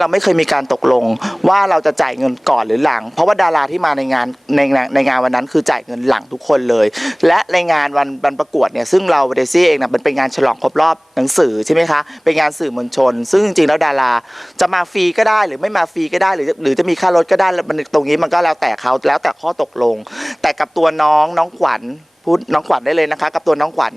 เราไม่เคยมีการตกลงว่าเราจะจ่ายเงินก่อนหรือหลัง เพราะว่าดาราที่มาในงานในงานในงานวันนั้นคือจ่ายเงินหลังทุกคนเลย และในงานวันวันประกวดเนี่ยซึ่งเราเดซี่เองนะมันเป็นงานฉลองครบรอบหนังสือใช่ไหมคะเป็นงานสื่อมวลชน ซึ่งจริงๆแล้วดาราจะมาฟรีก็ได้หรือไม่มาฟรีก็ได้หรือหรือจะมีค่ารถก็ได้แล้วมันตรงนี้มันก็แล้วแต่เขาแล้วแต่ข้อตกลง แต่กับตัวน้องน้องขวัญ พูดน้องขวัญได้เลยนะคะ กับตัวน้องขวัญ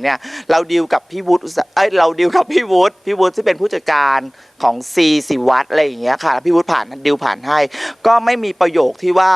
เนี่ยเราดีลกับพี่วุฒิอุตสาเอ้ยเราดีลกับพี่วุฒิพี่วุฒิที่เป็นผู้จัดการของซีสิวัตรอะไรอย่างเงี้ยค่ะพี่วุฒิผ่านดีลผ่านให้ ก็ไม่มีประโยคที่ว่า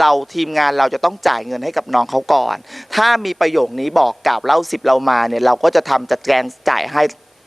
เราทีมงานเราจะต้องจ่ายเงินให้กับน้องเขาก่อน ถ้ามีประโยคนี้บอกกล่าวเล่าสิบเรามาเนี่ยเราก็จะทำจัดแจงจ่ายให้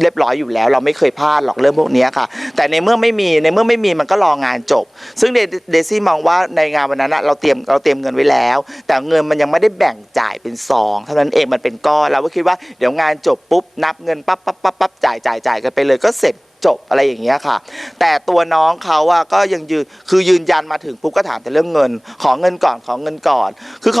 เรียบร้อยอยู่แล้ว เราไม่เคยพลาดหรอกเรื่องพวกนี้ค่ะ แต่ในเมื่อไม่มีในเมื่อไม่มีมันก็รองานจบ ซึ่งเดซี่มองว่าในงานวันนั้นเราเตรียมเราเตรียมเงินไว้แล้ว แต่เงินมันยังไม่ได้แบ่งจ่ายเป็นซองเท่านั้นเองมันเป็นก้อนเราก็คิดว่าเดี๋ยวงานจบปุ๊บนับเงินปั๊บปั๊บปั๊บปั๊บจ่ายจ่ายจ่ายกันไปเลยก็เสร็จจบอะไรอย่างเงี้ยค่ะ แต่ตัวน้องเขาอะก็ยังยืนคือยืนยันมาถึงปุ๊บก็ถามแต่เรื่องเงิน ขอเงินก่อนขอเงินก่อน คือข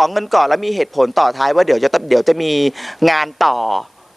อเงินก่อนแล้วมีเหตุผลต่อท้ายว่าเดี๋ยวจะเดี๋ยวจะมีงานต่อ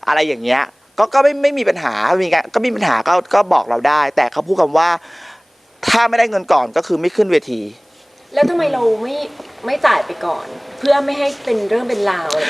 อะไรอย่างเงี้ย ก็ก็ไม่ไม่มีปัญหามีการก็มีปัญหาก็ก็บอกเราได้ แต่เขาพูดคำว่า ถ้าไม่ได้เงินก่อนก็คือไม่ขึ้นเวที แล้วทำไมเราไม่ไม่จ่ายไปก่อน เพื่อไม่ให้เป็นเรื่องเป็นราวอะไร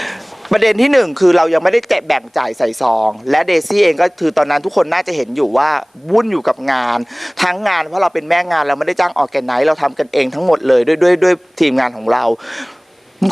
ประเด็นที่หนึ่งคือเรายังไม่ได้แกะแบ่งจ่ายใส่ซอง และเดซี่เองก็คือตอนนั้นทุกคนน่าจะเห็นอยู่ว่าวุ่นอยู่กับงาน ทั้งงานเพราะเราเป็นแม่งานเราไม่ได้จ้างออกแกนไนเราทำกันเองทั้งหมดเลยด้วยด้วยด้วยทีมงานของเรา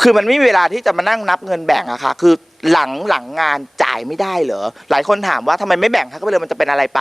คือมันไม่มีเวลาที่จะมานั่งนับเงินแบ่งอะค่ะ คือหลังหลังงานจ่ายไม่ได้เหรอ หลายคนถามว่าทำไมไม่แบ่งคะก็ไปเลยมันจะเป็นอะไรไป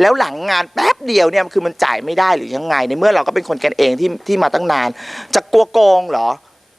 แล้วหลังงานแป๊บเดียวเนี่ยคือมันจ่ายไม่ได้หรือยังไง ในเมื่อเราก็เป็นคนกันเองที่ที่มาตั้งนาน จะกลัวโกงเหรอ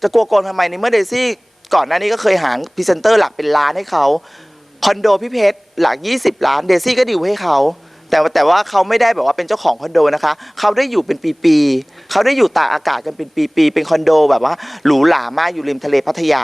จะกลัวโกงทำไมในเมื่อเดซี่ก่อนหน้านี้ก็เคยหาพรีเซนเตอร์หลักเป็นล้านให้เขาคอนโดพี่เพชรหลัก 20 ล้าน เดซี่ก็ดิวให้เขา แต่ว่าแต่ว่าเขาไม่ได้แบบว่าเป็นเจ้าของคอนโดนะคะ เขาได้อยู่เป็นปีๆเขาได้อยู่ตากอากาศกันเป็นปีๆเป็นคอนโดแบบว่าหรูหรามากอยู่ริมทะเลพัทยา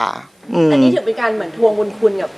อืม อันนี้ถือเป็นการเหมือนทวงบุญคุณกับ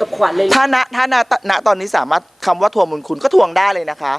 กับขวัญเลยถ้าณถ้าณณตอนนี้สามารถคำว่าทวงบุญคุณก็ทวงได้เลยนะคะ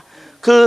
คือ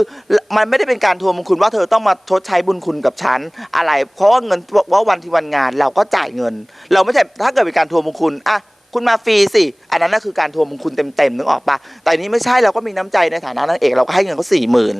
มันไม่ได้เป็นการทวงบุญคุณว่าเธอต้องมาชดใช้บุญคุณกับฉันอะไร เพราะว่าเงินว่าวันที่วันงานเราก็จ่ายเงิน เราไม่ใช่ถ้าเกิดเป็นการทวงบุญคุณอะ คุณมาฟรีสิ อันนั้นน่ะคือการทวงบุญคุณเต็มๆนึกออกปะแต่อันนี้ไม่ใช่เราก็มีน้ำใจในฐานะนางเอกเราก็ให้เงินเขาสี่หมื่น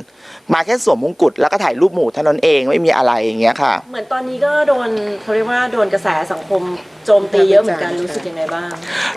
มาแค่สวมมงกุฎแล้วก็ถ่ายรูปหมู่เท่านั้นเองไม่มีอะไรอย่างเงี้ยค่ะ เหมือนตอนนี้ก็โดนเขาเรียกว่าโดนกระแสสังคมโจมตีเยอะเหมือนกันรู้สึกยังไงบ้าง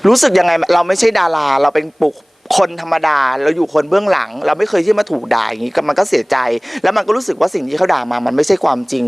รู้สึกยังไงเราไม่ใช่ดารา เราเป็นปุก คนธรรมดาเราอยู่คนเบื้องหลัง เราไม่เคยที่มาถูกด่าอย่างนี้มันก็เสียใจ แล้วมันก็รู้สึกว่าสิ่งที่เขาด่ามามันไม่ใช่ความจริง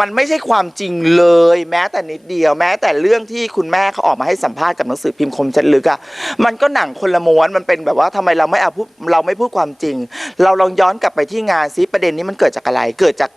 มันไม่ใช่ความจริงเลย แม้แต่นิดเดียว แม้แต่เรื่องที่คุณแม่เขาออกมาให้สัมภาษณ์กับหนังสือพิมพ์คมชัดลึกอะมันก็หนังคนละม้วนมันเป็นแบบว่าทำไมเราไม่เอาพูดเราไม่พูดความจริง เราลองย้อนกลับไปที่งานซิประเด็นนี้มันเกิดจากอะไรเกิดจาก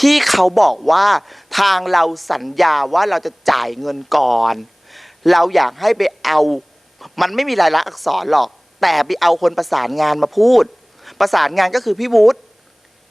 ที่เขาบอกว่าทางเราสัญญาว่าเราจะจ่ายเงินก่อน เราอยากให้ไปเอา มันไม่มีรายลักษณ์อักษรหรอก แต่ไปเอาคนประสานงานมาพูด ประสานงานก็คือพี่วุฒิ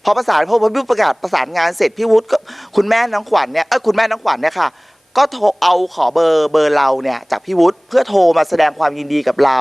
พอประสานพอพี่วุฒิประกาศประสานงานเสร็จพี่วุฒิก็คุณแม่น้องขวัญเนี่ยเออคุณแม่น้องขวัญเนี่ยค่ะ ก็โทรเอาขอเบอร์เบอร์เราเนี่ยจากพี่วุฒิเพื่อโทรมาแสดงความยินดีกับเรา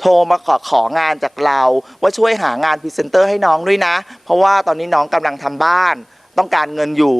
โทรมาขอของานจากเรา ว่าช่วยหางานพรีเซนเตอร์ให้น้องด้วยนะ เพราะว่าตอนนี้น้องกำลังทำบ้าน ต้องการเงินอยู่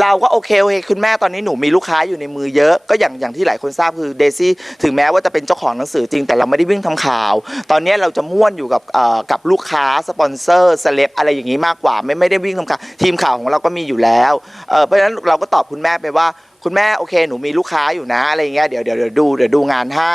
เราก็โอเคโอเคคุณแม่ตอนนี้หนูมีลูกค้าอยู่ในมือเยอะก็อย่างอย่างที่หลายคนทราบคือเดซี่ถึงแม้ว่าจะเป็นเจ้าของหนังสือจริงแต่เราไม่ได้วิ่งทำข่าว ตอนนี้เราจะม่วนอยู่กับเอ่อกับลูกค้าสปอนเซอร์เซเลบอะไรอย่างนี้มากกว่า ไม่ไม่ได้วิ่งทำข่าวทีมข่าวของเราก็มีอยู่แล้วเอ่อเพราะฉะนั้นเราก็ตอบคุณแม่ไปว่าคุณแม่โอเคหนูมีลูกค้าอยู่นะอะไรอย่างเงี้ยเดี๋ยวเดี๋ยวเดี๋ยวดูเดี๋ยวดูงานให้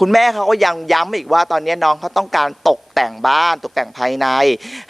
คุณแม่เขาก็ยังย้ำอีกว่าตอนนี้น้องเขาต้องการตกแต่งบ้านตกแต่งภายใน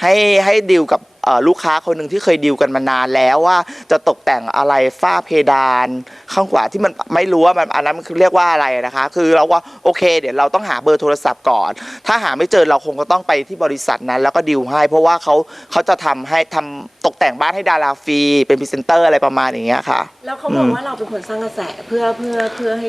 ให้ให้ดีลกับเอ่อลูกค้าคนหนึ่งที่เคยดีลกันมานานแล้วว่า จะตกแต่งอะไรฝ้าเพดานข้างขวาที่มันไม่รู้ว่ามันอันนั้นมันคือเรียกว่าอะไรนะคะ คือเราว่าโอเค เดี๋ยวเราต้องหาเบอร์โทรศัพท์ก่อน ถ้าหาไม่เจอเราคงก็ต้องไปที่บริษัทนั้น แล้วก็ดีลให้ เพราะว่าเขาเขาจะทำให้ทำตกแต่งบ้านให้ดาราฟรีเป็นพรีเซนเตอร์อะไรประมาณอย่างเงี้ยค่ะ แล้วเขาบอกว่าเราเป็นคนสร้างกระแสเพื่อเพื่อเพื่อให้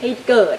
ให้เกิด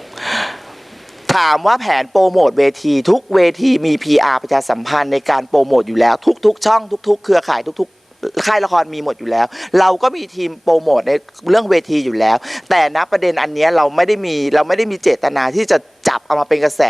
ถามว่าแผนโปรโมทเวทีทุกเวทีมี PR ประชาสัมพันธ์ในการโปรโมทอยู่แล้ว ทุก ๆ ช่อง ทุก ๆ เครือข่ายทุก ๆ ค่ายละครมีหมดอยู่แล้ว เราก็มีทีมโปรโมทในเรื่องเวทีอยู่แล้ว แต่ณประเด็นอันเนี้ยเราไม่ได้มีเราไม่ได้มีเจตนาที่จะจับเอามาเป็นกระแส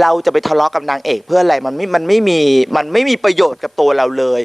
เราจะไปทะเลาะกับนางเอกเพื่ออะไรมันไม่มันไม่มีมันไม่มีประโยชน์กับตัวเราเลย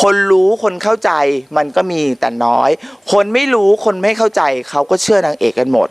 คนรู้คนเข้าใจมันก็มีแต่น้อย คนไม่รู้คนไม่เข้าใจเขาก็เชื่อนางเอกกันหมด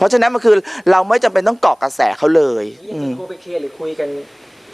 เพราะฉะนั้นมันคือเราไม่จำเป็นต้องเกาะกระแสเขาเลยนี่อืคือมโทรไปเคลียร์หรือคุยกัน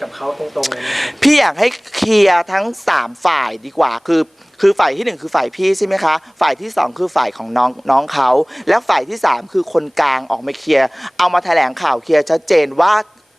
กับเขาตรงๆเลยนะครับพี่อยากให้เคลียร์ทั้งสามฝ่ายดีกว่า คือ คือฝ่ายที่หนึ่งคือฝ่ายพี่ใช่ไหมคะ ฝ่ายที่สองคือฝ่ายของน้องน้องเขา และฝ่ายที่สามคือคนกลางออกมาเคลียร์ เอามาแถลงข่าวเคลียร์ชัดเจนว่า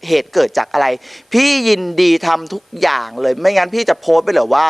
เหตุเกิดจากอะไร พี่ยินดีทำทุกอย่างเลย ไม่งั้นพี่จะโพสต์ไปเลยว่า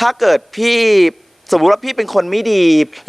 ถ้าเกิดพี่ สมมุติว่าพี่เป็นคนไม่ดี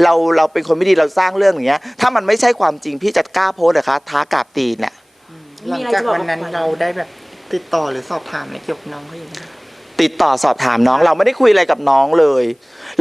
เราเราเป็นคนไม่ดีเราสร้างเรื่องอย่างเงี้ย ถ้ามันไม่ใช่ความจริงพี่จะกล้าโพสต์เหรอคะท้ากราบตีนน่ะหลังจากวันนั้นเราได้แบบติดต่อหรือสอบถามในเกี่ยวกับน้องเขาอยู่ไหมคะติดต่อสอบถามน้อง เราไม่ได้คุยอะไรกับน้องเลย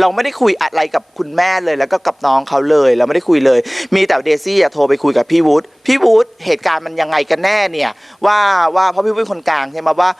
เราไม่ได้คุยอะไรกับคุณแม่เลย แล้วก็กับน้องเขาเลย เราไม่ได้คุยเลย มีแต่เดซี่อะโทรไปคุยกับพี่วูดพี่วูดเหตุการณ์มันยังไงกันแน่เนี่ย ว่าว่าเพราะพี่วูดเป็นคนกลางใช่ไหมว่า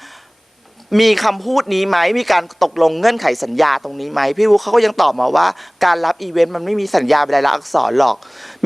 มีคำพูดนี้ไหมมีการตกลงเงื่อนไขสัญญาตรงนี้ไหมพี่วูดเขาก็ยังตอบมาว่า การรับอีเวนต์มันไม่มีสัญญาเป็นลายลักษณ์อักษรหรอก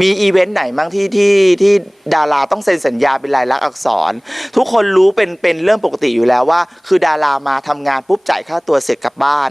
มีอีเวนต์ไหนบ้างที่ที่ที่ดาราต้องเซ็นสัญญาเป็นลายลักษณ์อักษร ทุกคนรู้เป็นเป็นเรื่องปกติอยู่แล้วว่า คือดารามาทำงานปุ๊บจ่ายค่าตัวเสร็จกลับบ้าน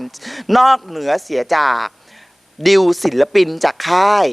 นอกเหนือเสียจากดิวศิลปินจากค่าย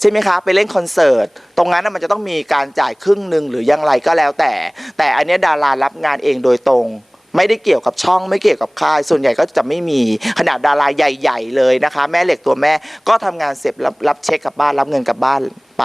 ใช่ไหมคะ ไปเล่นคอนเสิร์ต ตรงนั้นมันจะต้องมีการจ่ายครึ่งหนึ่งหรือยังไรก็แล้วแต่ แต่อันนี้ดารารับงานเองโดยตรง ไม่ได้เกี่ยวกับช่องไม่เกี่ยวกับค่าย ส่วนใหญ่ก็จะไม่มีขนาดดาราใหญ่ ๆ เลยนะคะ แม่เหล็กตัวแม่ก็ทำงานเสร็จรับรับเช็คกลับบ้านรับเงินกลับบ้านไป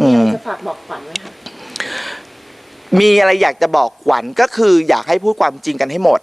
มีอะไรอืม จะฝากบอกขวัญไหมคะ มีอะไรอยากจะบอกขวัญก็คืออยากให้พูดความจริงกันให้หมด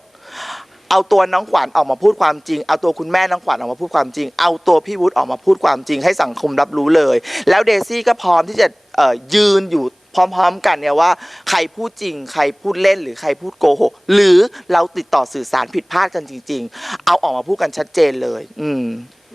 เอาตัวน้องขวัญออกมาพูดความจริง เอาตัวคุณแม่น้องขวัญออกมาพูดความจริง เอาตัวพี่วุฒิออกมาพูดความจริง ให้สังคมรับรู้เลย แล้วเดซี่ก็พร้อมที่จะเอ่อยืนอยู่ พร้อม ๆ กันเนี่ยว่าใครพูดจริง ใครพูดเล่นหรือใครพูดโกหกหรือเราติดต่อสื่อสารผิดพลาดกันจริง ๆ เอาออกมาพูดกันชัดเจนเลย อืม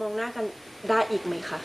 มองหน้ากันได้อีกไหมคะ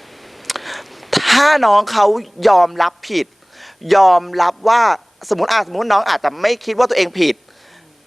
ถ้าน้องเขายอมรับผิด ยอมรับว่าสมมติอาสมมติน้องอาจจะไม่คิดว่าตัวเองผิด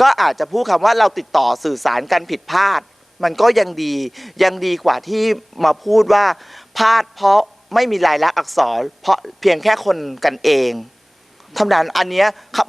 ก็อาจจะพูดคำว่าเราติดต่อสื่อสารกันผิดพลาด มันก็ยังดียังดีกว่าที่มาพูดว่าพลาดเพราะ ไม่มีลายลักษณ์อักษร เพราะเพียงแค่คนกันเองเท่านั้นอันเนี้ย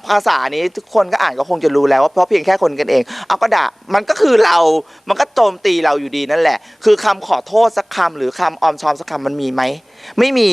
ภาษานี้ทุกคนก็อ่านก็คงจะรู้แล้วว่าเพราะเพียงแค่คนกันเอง เอาก็ด่ามันก็คือเรา มันก็โจมตีเราอยู่ดีนั่นแหละ คือคำขอโทษสักคำหรือคำออมชอมสักคำมันมีไหมไม่มี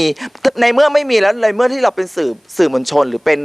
ในเมื่อไม่มีแล้วในเมื่อที่เราเป็นสื่อสื่อมวลชน หรือเป็น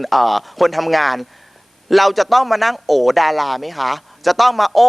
คนทำงาน เราจะต้องมานั่งโอดาราไหมคะ จะต้องมาโอ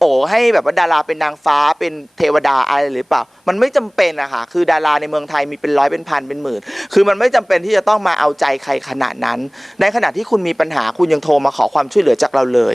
โอ้ให้แบบว่าดาราเป็นนางฟ้าเป็นเทวดาอะไรหรือเปล่า มันไม่จำเป็นอะค่ะคือดาราในเมืองไทยมีเป็นร้อยเป็นพันเป็นหมื่นคือมันไม่จำเป็นที่จะต้องมาเอาใจใครขนาดนั้น ในขณะที่คุณมีปัญหาคุณยังโทรมาขอความช่วยเหลือจากเราเลย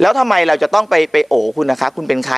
แล้วทำไมเราจะต้องไปไปโอคุณนะคะ คุณเป็นใคร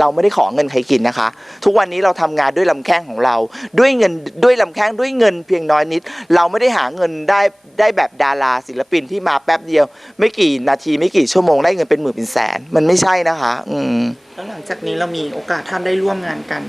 เราไม่ได้ขอเงินใครกินนะคะ ทุกวันนี้เราทำงานด้วยลำแข้งของเรา ด้วยเงินด้วยลำแข้งด้วยเงินเพียงน้อยนิด เราไม่ได้หาเงินได้ได้แบบดาราศิลปินที่มาแป๊บเดียว ไม่กี่นาทีไม่กี่ชั่วโมงได้เงินเป็นหมื่นเป็นแสน มันไม่ใช่นะคะ อืมแล้วหลังจากนี้เรามีโอกาสท่านได้ร่วมงานกัน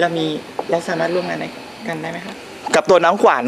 เรามีเราสามารถร่วมงานในกันได้ไหมคะกับตัวน้องขวัญ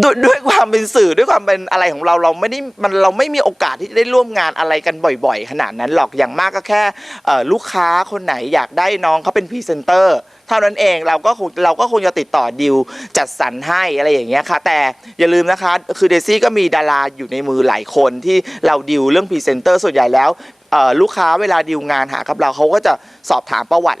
ด้วยด้วยความเป็นสื่อด้วยความเป็นอะไรของเราเราไม่ได้มันเราไม่มีโอกาสที่จะได้ร่วมงานอะไรกันบ่อยๆ ขนาดนั้นหรอกอย่างมากก็แค่เอ่อลูกค้าคนไหนอยากได้น้องเขาเป็นพรีเซนเตอร์เท่านั้นเองเราก็คงเราก็คงจะติดต่อดิวจัดสรรให้อะไรอย่างเงี้ยค่ะ แต่อย่าลืมนะคะคือเดซี่ก็มีดาราอยู่ในมือหลายคนที่เราดิวเรื่องพรีเซนเตอร์ส่วนใหญ่แล้วเอ่อลูกค้าเวลาดิวงานหากับเราเขาก็จะสอบถามประวัติ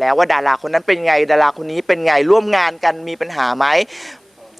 แล้วว่าดาราคนนั้นเป็นไงดาราคนนี้เป็นไงร่วมงานกันมีปัญหาไหม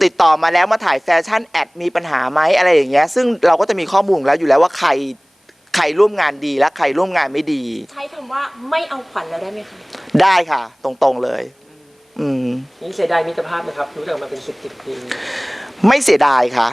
ติดต่อมาแล้วมาถ่ายแฟชั่นแอดมีปัญหาไหมอะไรอย่างเงี้ยซึ่งเราก็จะมีข้อมูลแล้วอยู่แล้วว่าใครใครร่วมงานดีและใครร่วมงานไม่ดี ใช้คำว่าไม่เอาขวัญแล้วได้ไหมคะได้ค่ะ ตรงๆเลย อืม นี่เสียดายมิตรภาพนะครับ รู้จักมาเป็นสิบสิบปี ไม่เสียดายค่ะ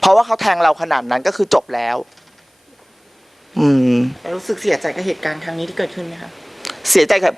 เพราะว่าเขาแทงเราขนาดนั้นก็คือจบแล้ว อืมแล้วรู้สึกเสียใจกับเหตุการณ์ครั้งนี้ที่เกิดขึ้นไหมคะ เสียใจกับ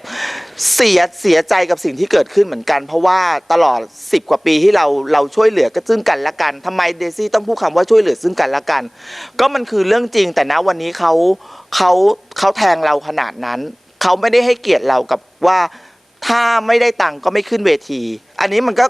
เสียเสียใจกับสิ่งที่เกิดขึ้นเหมือนกัน เพราะว่าตลอดสิบกว่าปีที่เราเราช่วยเหลือกันซึ่งกันและกันทำไมเดซี่ต้องพูดคำว่าช่วยเหลือซึ่งกันและกัน ก็มันคือเรื่องจริง แต่ณวันนี้เขาเขาเขาแทงเราขนาดนั้น เขาไม่ได้ให้เกียรติเรากับว่าถ้าไม่ได้ตังค์ก็ไม่ขึ้นเวที อันนี้มันก็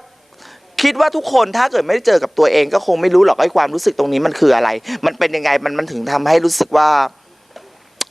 คิดว่าทุกคนถ้าเกิดไม่ได้เจอกับตัวเองก็คงไม่รู้หรอกไอ้ความรู้สึกตรงนี้มันคืออะไร มันเป็นยังไงมันมันถึงทำให้รู้สึกว่า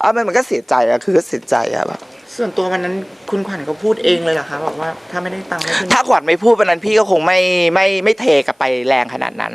อะมันมันก็เสียใจอะคือก็เสียใจอะแบบ ส่วนตัววันนั้นคุณขวัญเขาพูดเองเลยเหรอคะบอกว่าถ้าไม่ได้ตังค์ไม่ขึ้นถ้าขวัญไม่พูดวันนั้นพี่ก็คงไม่ไม่ไม่เทกลับไปแรงขนาดนั้น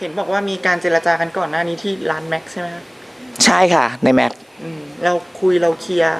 เห็นบอกว่ามีการเจรจากันก่อนหน้านี้ที่ร้านแม็กซ์ใช่ไหมคะใช่ค่ะ ในแม็กอืมเราคุยเราเคลียร์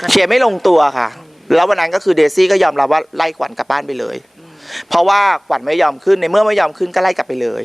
กัน เคลียร์ไม่ลงตัวค่ะ แล้ววันนั้นก็คือเดซี่ก็ยอมรับว่าไล่ขวัญกลับบ้านไปเลย เพราะว่าขวัญไม่ยอมขึ้นในเมื่อไม่ยอมขึ้นก็ไล่กลับไปเลย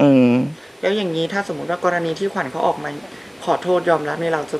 อืม แล้วอย่างนี้ถ้าสมมติว่ากรณีที่ขวัญเขาออกมาพขอโทษยอมรับในเราจะ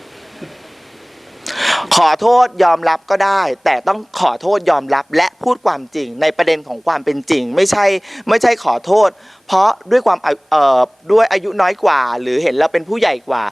ขอโทษยอมรับก็ได้ แต่ต้องขอโทษยอมรับและพูดความจริงในประเด็นของความเป็นจริง ไม่ใช่ไม่ใช่ขอโทษ เพราะด้วยความอาเอ่อด้วยอายุน้อยกว่า หรือเห็นเราเป็นผู้ใหญ่กว่า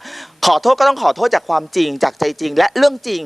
ขอโทษก็ต้องขอโทษจากความจริง จากใจจริง และเรื่องจริง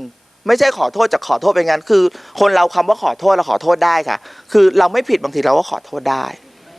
ไม่ใช่ขอโทษจากขอโทษเป็นงั้นคือ คนเราคำว่าขอโทษเราขอโทษได้ค่ะ คือเราไม่ผิดบางทีเราก็ขอโทษได้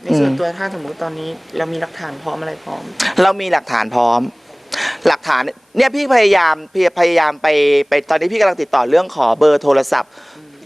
ในส่วนตัวถ้าสมมติตอนนี้เรามีหลักฐานพร้อมอะไรพร้อม เรามีหลักฐานพร้อม หลักฐานเนี่ยพี่พยายามพี่พยายามไปไปตอนนี้พี่กำลังติดต่อเรื่องขอเบอร์โทรศัพท์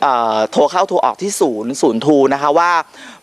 เอ่อโทรเข้าโทรออกที่ศูนย์ศูนย์ทูนะคะว่า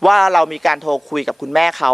ว่าเรามีการโทรคุยกับคุณแม่เขา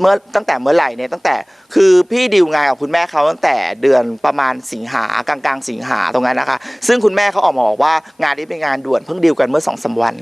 เมื่อตั้งแต่เมื่อไหร่เนี่ยตั้งแต่คือพี่ดีลงานกับคุณแม่เขาตั้งแต่เดือนประมาณสิงหากลางกลางๆสิงหาตรงนั้นนะคะ ซึ่งคุณแม่เขาออกมาบอกว่างานนี้เป็นงานด่วนเพิ่งดีลกันเมื่อสองสามวัน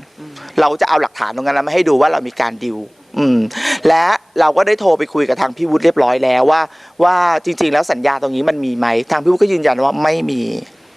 เราจะเอาหลักฐานตรงนั้นมาให้ดูว่าเรามีการดิว อืมและเราก็ได้โทรไปคุยกับทางพี่วุฒิเรียบร้อยแล้วว่า ว่าจริง ๆ แล้วสัญญาตรงนี้มันมีไหมทางพี่วุฒิก็ยืนยันว่าไม่มี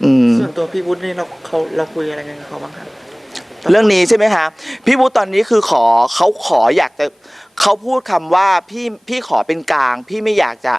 อืม ส่วนตัวพี่วุฒินี่เราเขาเราคุยอะไรกันกับเขาบ้างครับ เรื่องนี้ใช่ไหมคะพี่วุฒิตอนนี้คือขอเขาขออยากจะเขาพูดคำว่าพี่พี่ขอเป็นกลาง พี่ไม่อยากจะ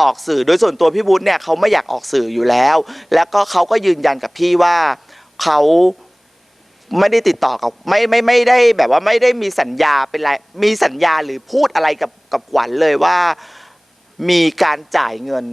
ออกสื่อโดยส่วนตัวพี่วุฒิเนี่ยเขาไม่อยากออกสื่ออยู่แล้ว แล้วก็เขาก็ยืนยันกับพี่ว่าเขา ไม่ได้ติดต่อกับไม่ไม่ไม่ได้แบบว่าไม่ได้มีสัญญาเป็นไรมีสัญญาหรือพูดอะไรกับกับขวัญเลยว่า มีการจ่ายเงิน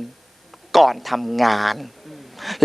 ก่อนทำงาน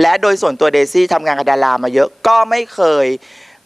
และโดยส่วนตัวเดซี่ทำงานกับดารามาเยอะก็ไม่เคย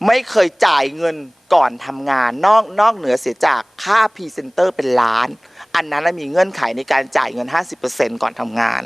ไม่เคยจ่ายเงินก่อนทำงาน นอกนอกเหนือเสียจากค่าพรีเซนเตอร์เป็นล้าน อันนั้นนะมีเงื่อนไขในการจ่ายเงิน 50%ก่อนทำงาน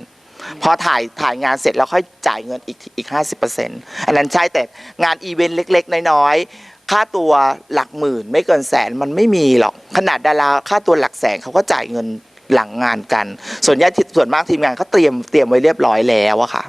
พอถ่ายถ่ายงานเสร็จแล้วค่อยจ่ายเงินอีกอีกห้าสิบเปอร์เซ็นต์อันนั้นใช่แต่งานอีเวนต์เล็ก ๆ น้อยๆ ค่าตัวหลักหมื่นไม่เกินแสนมันไม่มีหรอก ขนาดดาราค่าตัวหลักแสนเขาก็จ่ายเงินหลังงานกัน ส่วนใหญ่ส่วนมากทีมงานเขาเตรียมเตรียมไว้เรียบร้อยแล้วอะค่ะ